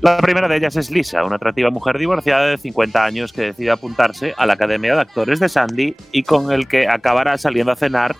La primera de ellas es Lisa, una atractiva mujer divorciada de 50 años que decide apuntarse a la Academia de Actores de Sandy y con el que acabará saliendo a cenar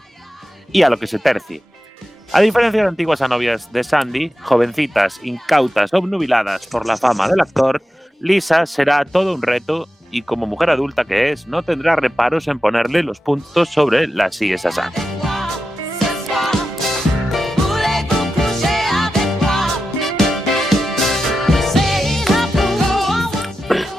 y a lo que se tercie. A diferencia de antiguas novias de Sandy, jovencitas, incautas, obnubiladas por la fama del actor, Lisa será todo un reto y como mujer adulta que es, no tendrá reparos en ponerle los puntos sobre las IES a Sandy.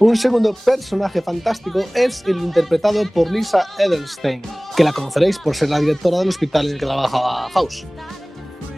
Un segundo personaje fantástico es el interpretado por Lisa Edelstein, que la conoceréis por ser la directora del hospital en el que trabajaba House.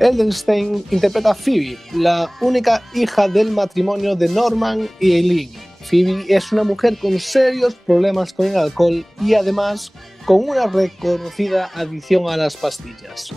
Edelstein interpreta a Phoebe, la única hija del matrimonio de Norman y Eileen. Phoebe es una mujer con serios problemas con el alcohol y además con una reconocida adicción a las pastillas.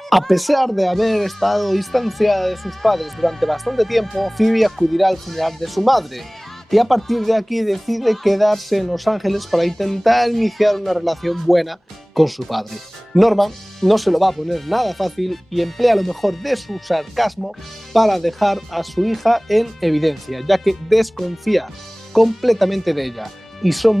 A pesar de haber estado distanciada de sus padres durante bastante tiempo, Phoebe acudirá al funeral de su madre y a partir de aquí decide quedarse en Los Ángeles para intentar iniciar una relación buena con su padre. Norman no se lo va a poner nada fácil y emplea lo mejor de su sarcasmo para dejar a su hija en evidencia, ya que desconfía completamente de ella y son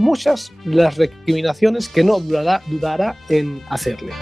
muchas las recriminaciones que no dudará, dudará en hacerle.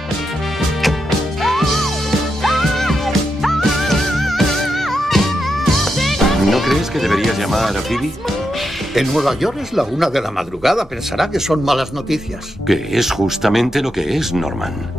¿No crees que deberías llamar a Phoebe? En Nueva York es la una de la madrugada. Pensará que son malas noticias. Que es justamente lo que es, Norman.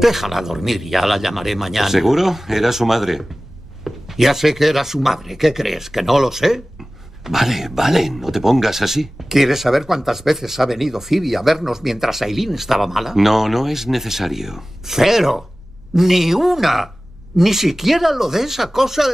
Déjala dormir, ya la llamaré mañana. ¿Seguro? Era su madre. Ya sé que era su madre. ¿Qué crees? ¿Que no lo sé? Vale, vale, no te pongas así. ¿Quieres saber cuántas veces ha venido Phoebe a vernos mientras Aileen estaba mala? No, no es necesario. Cero. Ni una. Ni siquiera lo de esa cosa.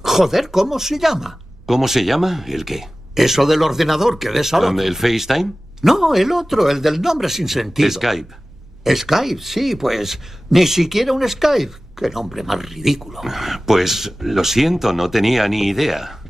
Joder, ¿cómo se llama? ¿Cómo se llama? ¿El qué? Eso del ordenador que ves ahora. ¿El FaceTime? No, el otro, el del nombre sin sentido. Skype. Skype, sí, pues ni siquiera un Skype. Qué nombre más ridículo. Pues lo siento, no tenía ni idea.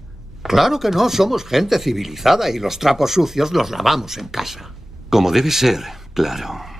Claro que no, somos gente civilizada y los trapos sucios los lavamos en casa. Como debe ser, claro.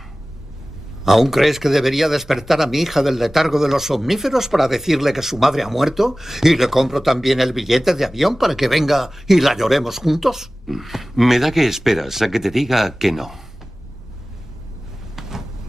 ¿Aún crees que debería despertar a mi hija del letargo de los somníferos para decirle que su madre ha muerto? ¿Y le compro también el billete de avión para que venga y la lloremos juntos? Me da que esperas a que te diga que no.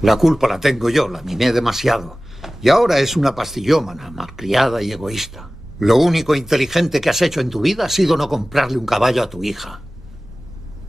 La culpa la tengo yo, la mimé demasiado. Y ahora es una pastillómana, malcriada y egoísta. Lo único inteligente que has hecho en tu vida ha sido no comprarle un caballo a tu hija.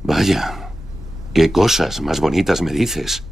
Vaya, qué cosas más bonitas me dices.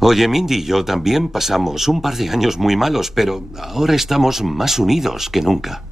Oye, Mindy y yo también pasamos un par de años muy malos, pero ahora estamos más unidos que nunca.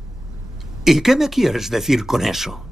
¿Y qué me quieres decir con eso?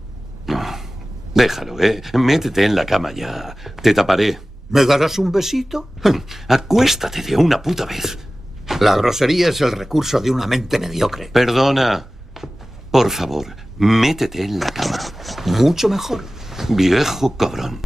Déjalo, ¿eh? Métete en la cama ya. Te taparé. ¿Me darás un besito? Acuéstate de una puta vez. La grosería es el recurso de una mente mediocre. Perdona. Por favor, métete en la cama. Mucho mejor. Viejo cabrón.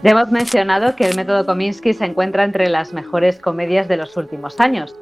Ya hemos mencionado que el método Kominsky se encuentra entre las mejores comedias de los últimos años.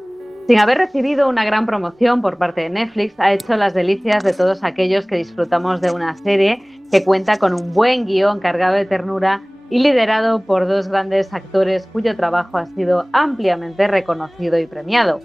Sin haber recibido una gran promoción por parte de Netflix, ha hecho las delicias de todos aquellos que disfrutamos de una serie que cuenta con un buen guion cargado de ternura y liderado por dos grandes actores cuyo trabajo ha sido ampliamente reconocido y premiado.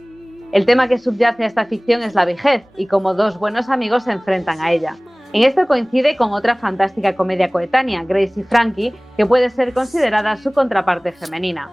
El tema que subyace a esta ficción es la vejez y cómo dos buenos amigos se enfrentan a ella. En esto coincide con otra fantástica comedia coetánea, Grace y Frankie, que puede ser considerada su contraparte femenina.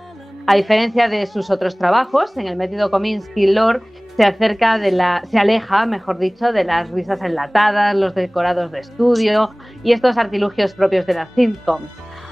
A diferencia de sus otros trabajos, en el método Kominsky, Lord se de la, se aleja, mejor dicho, de las risas enlatadas, los decorados de estudio y estos artilugios propios de las sitcoms.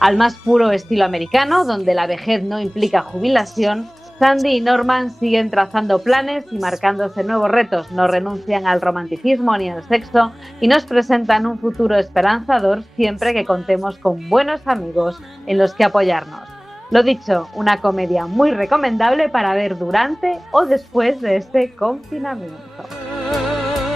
Al más puro estilo americano, donde la vejez no implica jubilación, Sandy y Norman siguen trazando planes y marcándose nuevos retos, no renuncian al romanticismo ni al sexo y nos presentan un futuro esperanzador siempre que contemos con buenos amigos en los que apoyarnos. Lo dicho, una comedia muy recomendable para ver durante o después de este confinamiento.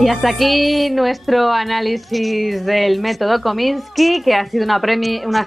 Y hasta aquí nuestro análisis del método Kominsky, que ha sido una,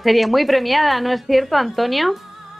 serie muy premiada, ¿no es cierto, Antonio?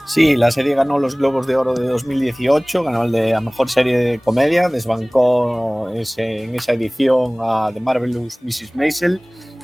Sí, la serie ganó los Globos de Oro de 2018, ganó el de la mejor serie de comedia, desbancó ese- en esa edición a The Marvelous Mrs. Maisel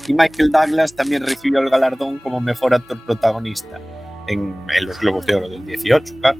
y Michael Douglas también recibió el galardón como mejor actor protagonista en, en los Globos de Oro del 18, claro.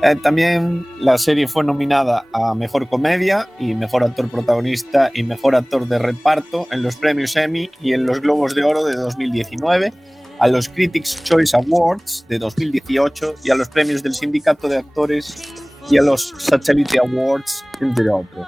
Eh, también la serie fue nominada a Mejor Comedia y Mejor Actor Protagonista y Mejor Actor de Reparto en los premios Emmy y en los Globos de Oro de 2019, a los Critics' Choice Awards de 2018 y a los premios del Sindicato de Actores y a los Satellite Awards, entre otros.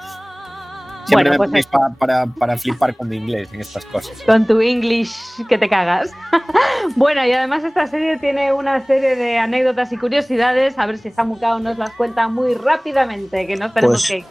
Siempre Bueno, me pues ponéis pa- para, para flipar con mi inglés en estas cosas. Con tu English que te cagas. bueno, y además esta serie tiene una serie de anécdotas y curiosidades. A ver si Samucao nos las cuenta muy rápidamente, que nos tenemos Pues- que ir.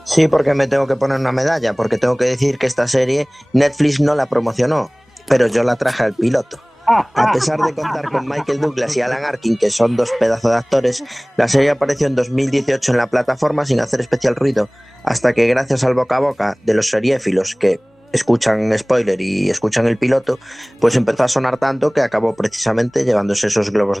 Sí, porque me tengo que poner una medalla, porque tengo que decir que esta serie Netflix no la promocionó, pero yo la traje al piloto. A pesar de contar con Michael Douglas y Alan Arkin, que son dos pedazos de actores, la serie apareció en 2018 en la plataforma sin hacer especial ruido, hasta que gracias al boca a boca de los seriéfilos que escuchan spoiler y escuchan el piloto, pues empezó a sonar tanto que acabó precisamente llevándose esos globos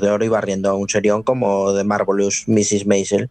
de oro y barriendo a un serión como The Marvelous Mrs. Maisel.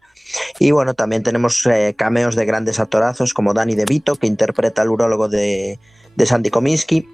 Y bueno, también tenemos eh, cameos de grandes actorazos como Danny DeVito, que interpreta al urólogo de, de Sandy Kominsky,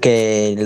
que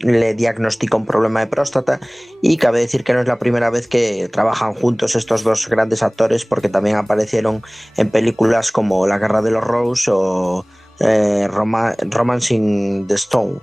le diagnostica un problema de próstata y cabe decir que no es la primera vez que trabajan juntos estos dos grandes actores porque también aparecieron en películas como La Guerra de los Rose o eh, Roma- Romancing the Stone.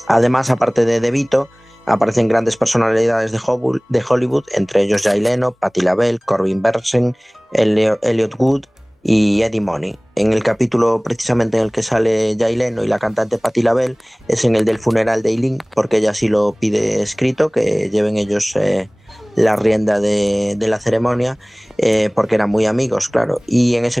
Además, aparte de DeVito, aparecen grandes personalidades de Hollywood, de entre ellos Jay Leno, Patti LaBelle, Corbin Bernsen, Elio- Elliot Wood y Eddie Money. En el capítulo precisamente en el que sale Jay Leno y la cantante Patti LaBelle es en el del funeral de Eileen, porque ella sí lo pide escrito, que lleven ellos eh, la rienda de, la ceremonia, eh, porque eran muy amigos, claro. Y en ese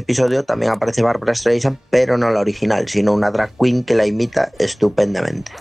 episodio también aparece Barbara Streisand, pero no la original, sino una drag queen que la imita estupendamente.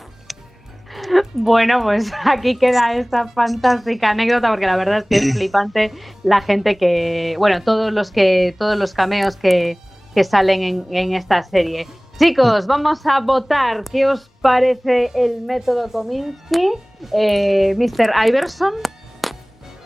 Bueno, pues aquí queda esta fantástica anécdota porque la verdad es que es flipante la gente que, bueno, todos los que, todos los cameos que, que salen en, en esta serie. Chicos, vamos a votar. ¿Qué os parece el método Kominsky? Eh, Mr. Iverson.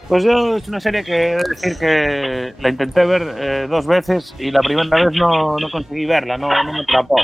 Pues yo es una serie que he de decir que la intenté ver eh, dos veces y la primera vez no, no conseguí verla, no, no me atrapó.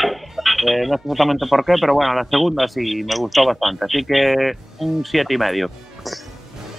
Eh, no sé exactamente por qué, pero bueno, la segunda sí me gustó bastante, así que un siete y medio.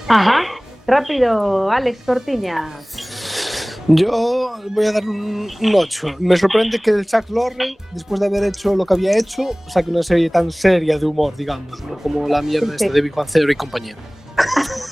Ajá. Rápido, Alex Cortiñas. Yo voy a dar un, 8. Me sorprende que el Chuck Lorre, después de haber hecho lo que había hecho, saque una serie tan seria de humor, digamos, no como la mierda esta de Big Bang Theory y compañía.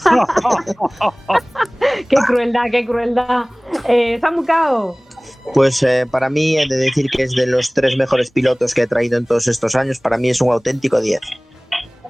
qué crueldad, qué crueldad. Eh, Samucao. Pues eh, para mí he de decir que es de los tres mejores pilotos que he traído en todos estos años. Para mí es un auténtico 10.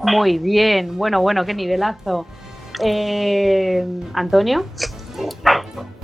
Muy bien. Bueno, bueno, qué nivelazo. Eh, Antonio.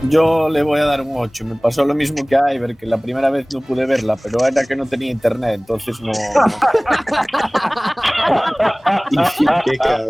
Yo le voy a dar un 8. Me pasó lo mismo que a Iver, que la primera vez no pude verla, pero era que no tenía internet, entonces no. Qué cabrón.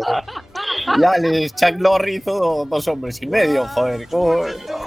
Ya les Chuck Lorre hizo dos hombres y medio, joder. ¿cómo?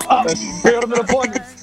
Peor me lo pones.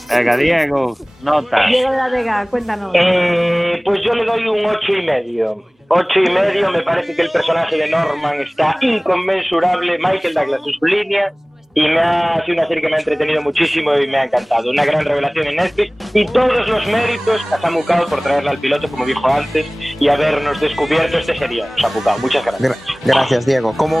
Venga, Diego, nota. Diego de la Vega, cuéntanos. Eh, pues yo le doy un ocho y medio. Ocho y medio, me parece que el personaje de Norman está inconmensurable. Michael Douglas en su línea. Y me ha sido una serie que me ha entretenido muchísimo y me ha encantado. Una gran revelación en Netflix. Y todos los méritos a Samucao por traerla al piloto, como dijo antes, y habernos descubierto este serial. Samucao, muchas gracias. Gra- gracias, Diego. ¿Cómo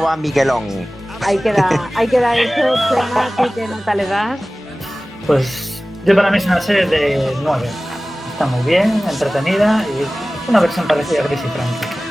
va Miguelón? Ahí queda, ahí queda eso, Chema, ¿tú qué nota le das? Pues yo para mí es una serie de 9. está muy bien, entretenida y una versión parecida a Gris y Frankie.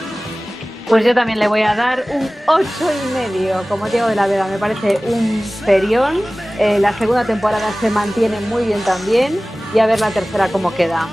Pues yo también le voy a dar un 8 y medio, como Diego de la Vega, me parece un ferión. Eh, la segunda temporada se mantiene muy bien también y a ver la tercera cómo queda.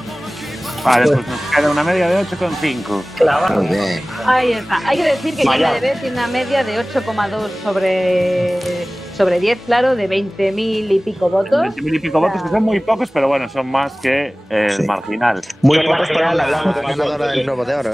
Vale, pues nos queda una media de 8,5. Muy bien. Ahí está. Hay que decir que. IMDB tiene una media de 8,2 sobre, sobre 10, claro, de 20.000 y pico votos. 20.000 y pico votos, que son muy pocos, pero bueno, son más que eh, el marginal. Muy pocos para la ganadora del Globo de Oro.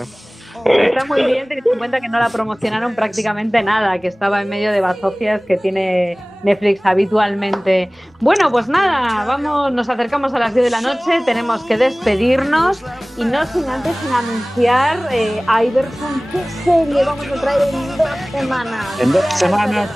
Está muy bien teniendo en cuenta que no la promocionaron prácticamente nada, que estaba en medio de bazofias que tiene Netflix habitualmente. Bueno, pues nada, vamos, nos acercamos a las 10 de la noche, tenemos que despedirnos y no sin antes sin anunciar eh, a Iverson qué serie vamos a traer en dos semanas. En dos semanas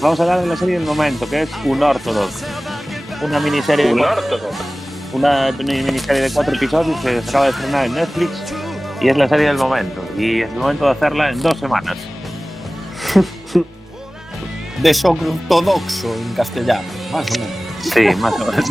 vamos a hablar de la serie del momento, que es Un Ortodox. Una miniserie de Un Ortodox. Una mini- miniserie de cuatro episodios que se acaba de estrenar en Netflix y es la serie del momento. Y es el momento de hacerla en dos semanas. Desortodoxo en castellano, más o menos. Sí, más o menos.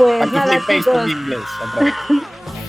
Pues Aquí nada, chicos. mi inglés.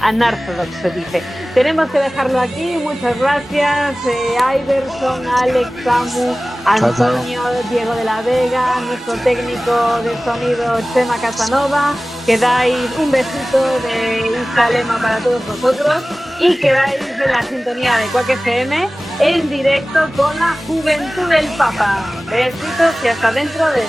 dice. Tenemos que dejarlo aquí. Muchas gracias, eh, Iverson, Alex, Samu, Antonio, Diego de la Vega, nuestro técnico de sonido Chema Casanova. Que dais un besito de Isa Lema para todos vosotros y quedáis en la sintonía de Quack FM en directo con la Juventud del Papa. Besitos y hasta dentro de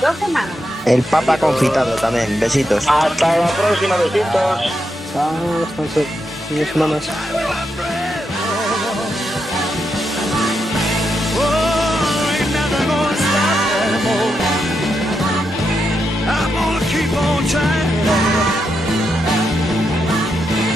dos semanas. El Papa confitado también. Besitos. Hasta la próxima, besitos. Chao, hasta dos semanas. Keep on trying.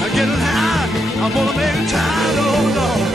I'm getting high. I'm gonna make it time, oh Lord.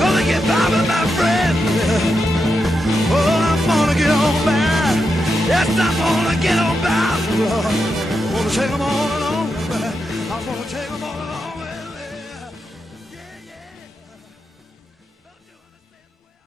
Gonna get by with my friend. Oh, I'm gonna get on by. Yes, I'm gonna get on by, Lord. Gonna take 'em all along. I'm gonna take 'em all along.